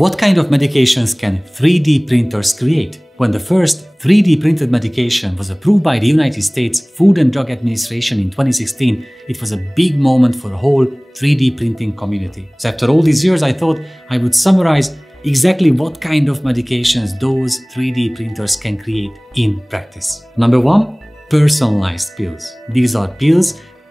What kind of medications can 3D printers create? When the first 3D printed medication was approved by the United States Food and Drug Administration in 2016, it was a big moment for the whole 3D printing community. So after all these years, I thought I would summarize exactly what kind of medications those 3D printers can create in practice. Number one, personalized pills. These are pills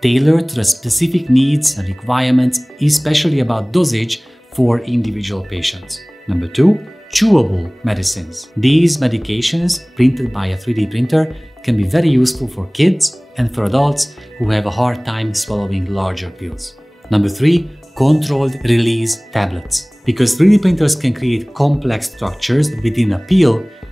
tailored to the specific needs and requirements, especially about dosage for individual patients. Number two, chewable medicines. These medications, printed by a 3D printer, can be very useful for kids and for adults who have a hard time swallowing larger pills. Number three, controlled release tablets. Because 3D printers can create complex structures within a pill,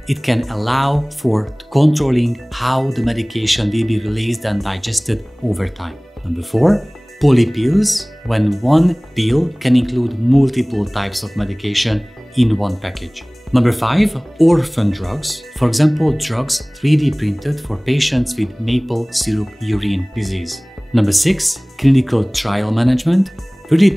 it can allow for controlling how the medication will be released and digested over time. Number four, polypills, when one pill can include multiple types of medication in one package. Number five, orphan drugs. For example, drugs 3D printed for patients with maple syrup urine disease. Number six, clinical trial management. 3D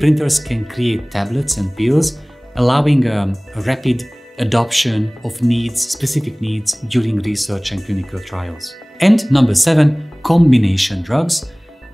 printers can create tablets and pills, allowing um, a rapid adoption of needs, specific needs during research and clinical trials. And number seven, combination drugs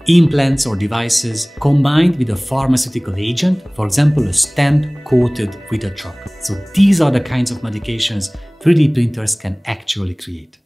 implants or devices combined with a pharmaceutical agent, for example, a stent coated with a drug. So these are the kinds of medications 3D printers can actually create.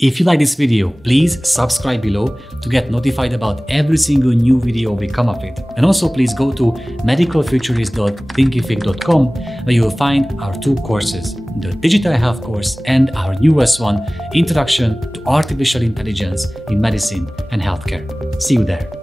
If you like this video, please subscribe below to get notified about every single new video we come up with. And also please go to medicalfuturist.thinkific.com where you will find our two courses, the Digital Health course and our newest one, Introduction to Artificial Intelligence in Medicine and Healthcare. See you there.